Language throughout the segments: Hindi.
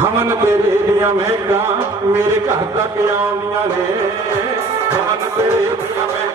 ਹਮਨ ਤੇਰੇ ਦੀਆਂ ਮਹਿਕਾਂ ਮੇਰੇ ਘਰ ਤੱਕ ਆਉਂਦੀਆਂ ਨੇ। ਹਮਨ ਤੇਰੇ ਦੀਆਂ ਮਹਿਕਾਂ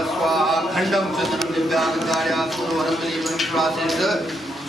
श्री अग्नि नमः स्वाहा खंडम चंद्रम दिव्यांगार्या सुरवरम देवम प्रासित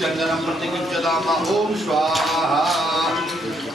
चंदनम प्रतिकिंचदामा ओम स्वाहा।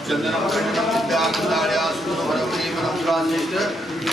चंदनम खंडम दिव्यांगार्या सुरवरम देवम प्रासित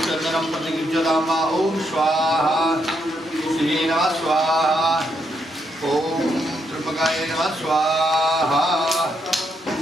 चंदनम प्रतिकिंचदामा ओम स्वाहा। श्री नमः स्वाहा। ओम त्र्यंबकाय नमः। स्वाहा।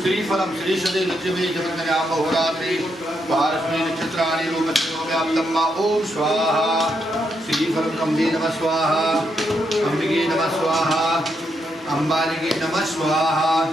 श्रीफलं श्रीशदे लक्ष्मी जगन्नाम बहुरात्रि। पारस्मै नक्षत्राणि रूपस्य व्याप्तं मा। ॐ स्वाहा। श्रीफलं रम्भे नमः स्वाहा। अम्बिके नमः स्वाहा। अम्बालिके नमः स्वाहा।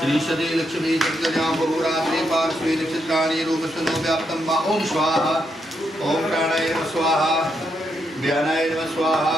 श्रीशदे लक्ष्मी जगन्नाम बहुरात्रि पारस्मै नक्षत्राणि रूपस्य व्याप्तं मा ॐ स्वाहा। ॐ प्राणाय नमः स्वाहा। ध्यानाय नमः स्वाहा।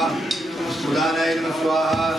उदानाय नमः स्वाहा।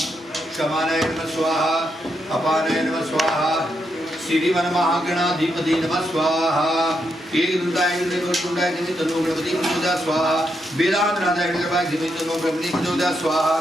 क्षमानाय नमः स्वाहा। अपानाय नमः स्वाहा। श्रीमन महागणाधिपति नमः स्वाहा एक दुर्गाय निर्गुणाय निमित्त नो गणपति पूजा स्वाहा वेदांत राधाय निर्वाय निमित्त नो ब्रह्मणि पूजा स्वाहा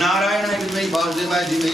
नारायण विद्महि वासुदेवाय धीमहि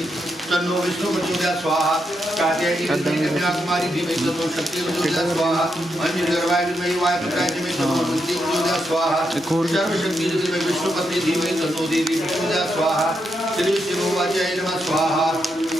तन्नो विष्णु प्रचोदयात् स्वाहा कात्यायनी विद्महि कन्या कुमारी धीमहि तन्नो शक्ति प्रचोदयात् स्वाहा अंजलि गर्भाय विद्महि वायुपुत्राय धीमहि तन्नो बुद्धि प्रचोदयात् स्वाहा सर्वशक्ति धीमहि विष्णुपत्नी धीमहि तन्नो देवी प्रचोदयात् स्वाहा श्री शिवोवाचाय नमः। स्वाहा।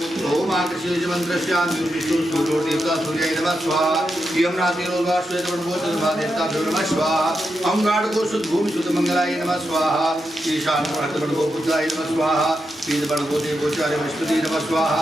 ओम आकृष्य मंत्रस्यामि विष्णु सूर्यो देवता सूर्याय नमः स्वाहा यम नातिरोगा श्वेत वर्णो सर्वा देवता नमः स्वाहा अम गाढ़ शुद्ध भूमि शुद्ध मंगलाय नमः स्वाहा ईशान भक्त बड़गो पुत्राय नमः स्वाहा पीत देवोचार्य विष्णुदेव नमः स्वाहा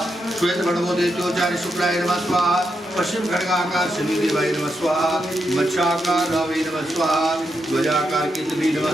पश्चिम खड़गाकार शनि देवाय नमः स्वाहा मच्छाकार रावे नमः स्वाहा ध्वजाकार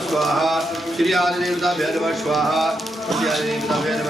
स्वाहा श्री आदि नमः स्वाहा श्री आदि देवता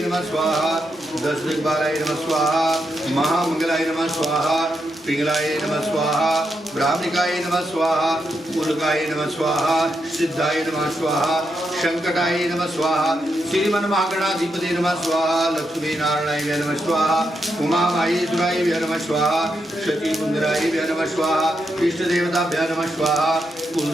नमः नमः स्वाहा। दस दिक बालाय नमः स्वाहा। महामंगलाय नम स्वाहा। पिंगलाय नमः स्वाहा। ब्राह्मणिकाय नमः स्वाहा। कुलकाय नमः स्वाहा। सिद्धाय नमः स्वाहा। शंकटाय नमः स्वाहा श्रीमन महागणाधिपति नमः स्वाहा लक्ष्मी नारायणाय नमः स्वाहा उमा माहेश्वराय नमः स्वाहा शची सुंदराय नमः स्वाहा इष्ट देवता नमः स्वाहा कुल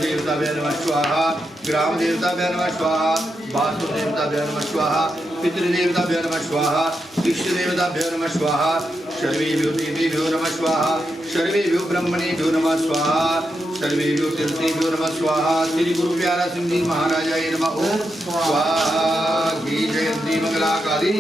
देवता नमः स्वाहा ग्राम देवता नमः स्वाहा वास्तु देवता नमः स्वाहा पितृदेवता नमः स्वाहा इष्ट देवता नमः स्वाहा सर्वेभ्यो देवेभ्यो नमः स्वाहा सर्वेभ्यो ब्रह्मणेभ्यो नमः स्वाहा, सर्वेभ्यो तीर्थेभ्यो नमः स्वाहा, श्री गुरु प्यारा सिंह महाराजाय नमः। ओम स्वाहा। घी जयंती मंगलाकाली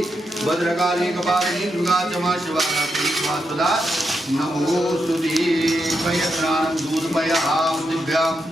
भद्रकाली कपालिनी, दुर्गा चमा शिवा सुधा नमो सुधी पयत्रां दूधपयां दिव्याम्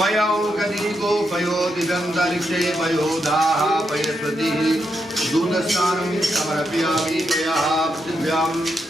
पयो गणिको पयो दिगन्तरिक्षे पयो दाः पयस्पतिः दूतस्नानं समर्पयामि पयः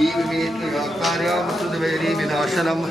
कार्यामसुदवैरी विनाशनम्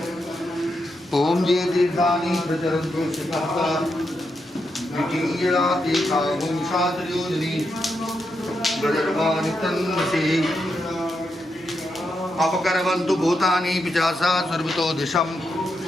ॐ ये दीर्घानि प्रचरन्तु शिखः विटीयणातीखाहुं शास्त्रयोजनी। गजर्वाणि तन्मसि अपकरवन्तु भूतानि पिचासा सर्वतो दिशं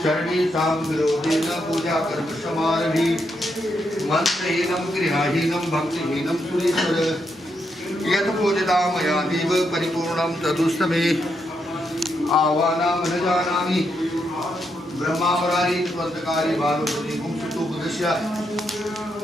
सर्वेषां विरोधेन पूजा कर्मशमारभि मन्त्रहीनं गृहहीनं भक्तिहीनं, सुरेश्वर। યદપૂજતા મયા દીવ પરિપૂર્ણમ તદુસ્તમે આવાના મનજાનામિ બ્રહ્માવરારી સ્વર્ગકારી ભાનુપતિ ગુમસુતુ ગુદશ્ય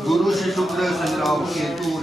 ગુરુ શ્રી શુક્ર સંગ્રામ કેતુ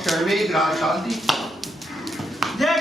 સર્વે ગ્રાહ શાંતિ જય